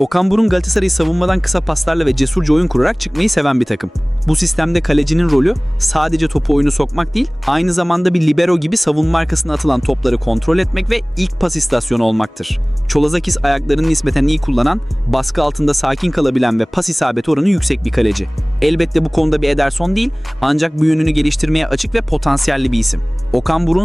Okan Burun Galatasaray'ı savunmadan kısa paslarla ve cesurca oyun kurarak çıkmayı seven bir takım. Bu sistemde kalecinin rolü sadece topu oyunu sokmak değil, aynı zamanda bir libero gibi savunma arkasına atılan topları kontrol etmek ve ilk pas istasyonu olmaktır. Çolazakis ayaklarını nispeten iyi kullanan, baskı altında sakin kalabilen ve pas isabeti oranı yüksek bir kaleci. Elbette bu konuda bir Ederson değil, ancak bu yönünü geliştirmeye açık ve potansiyelli bir isim. Okan Burun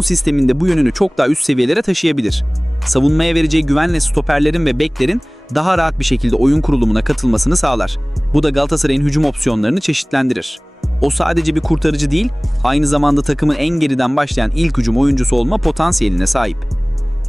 sisteminde bu yönünü çok daha üst seviyelere taşıyabilir. Savunmaya vereceği güvenle stoperlerin ve beklerin daha rahat bir şekilde oyun kurulumuna katılmasını sağlar. Bu da Galatasaray'ın hücum opsiyonlarını çeşitlendirir. O sadece bir kurtarıcı değil, aynı zamanda takımın en geriden başlayan ilk hücum oyuncusu olma potansiyeline sahip.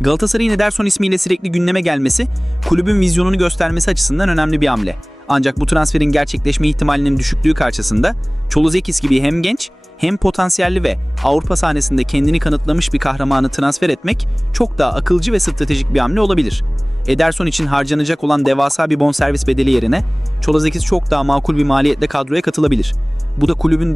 Galatasaray'ın Ederson ismiyle sürekli gündeme gelmesi, kulübün vizyonunu göstermesi açısından önemli bir hamle. Ancak bu transferin gerçekleşme ihtimalinin düşüklüğü karşısında Çolozekis gibi hem genç hem potansiyelli ve Avrupa sahnesinde kendini kanıtlamış bir kahramanı transfer etmek çok daha akılcı ve stratejik bir hamle olabilir. Ederson için harcanacak olan devasa bir bonservis bedeli yerine Çolozekis çok daha makul bir maliyetle kadroya katılabilir. Bu da kulübün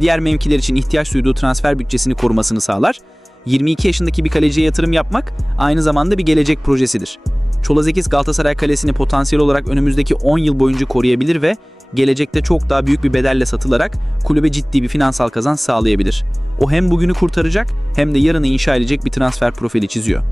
diğer mevkiler için ihtiyaç duyduğu transfer bütçesini korumasını sağlar. 22 yaşındaki bir kaleciye yatırım yapmak aynı zamanda bir gelecek projesidir. Çolazekis Galatasaray kalesini potansiyel olarak önümüzdeki 10 yıl boyunca koruyabilir ve gelecekte çok daha büyük bir bedelle satılarak kulübe ciddi bir finansal kazanç sağlayabilir. O hem bugünü kurtaracak hem de yarını inşa edecek bir transfer profili çiziyor.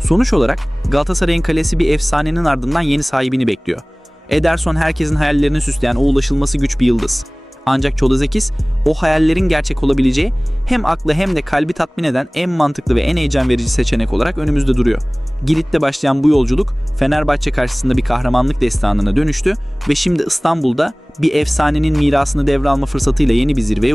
Sonuç olarak Galatasaray'ın kalesi bir efsanenin ardından yeni sahibini bekliyor. Ederson herkesin hayallerini süsleyen o ulaşılması güç bir yıldız. Ancak Çolozekis o hayallerin gerçek olabileceği hem aklı hem de kalbi tatmin eden en mantıklı ve en heyecan verici seçenek olarak önümüzde duruyor. Girit'te başlayan bu yolculuk Fenerbahçe karşısında bir kahramanlık destanına dönüştü ve şimdi İstanbul'da bir efsanenin mirasını devralma fırsatıyla yeni bir zirveye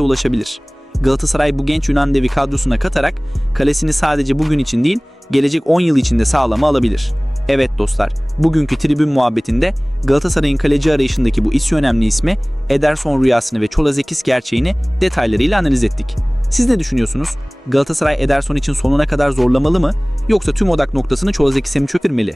ulaşabilir. Galatasaray bu genç Yunan devi kadrosuna katarak kalesini sadece bugün için değil, gelecek 10 yıl içinde sağlama alabilir. Evet dostlar, bugünkü tribün muhabbetinde Galatasaray'ın kaleci arayışındaki bu isi önemli ismi, Ederson rüyasını ve Çolazekis gerçeğini detaylarıyla analiz ettik. Siz ne düşünüyorsunuz? Galatasaray Ederson için sonuna kadar zorlamalı mı? Yoksa tüm odak noktasını Çolazekis'e mi çökürmeli?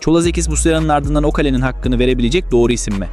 Çolazekis bu sıranın ardından o kalenin hakkını verebilecek doğru isim mi?